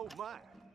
Oh, my.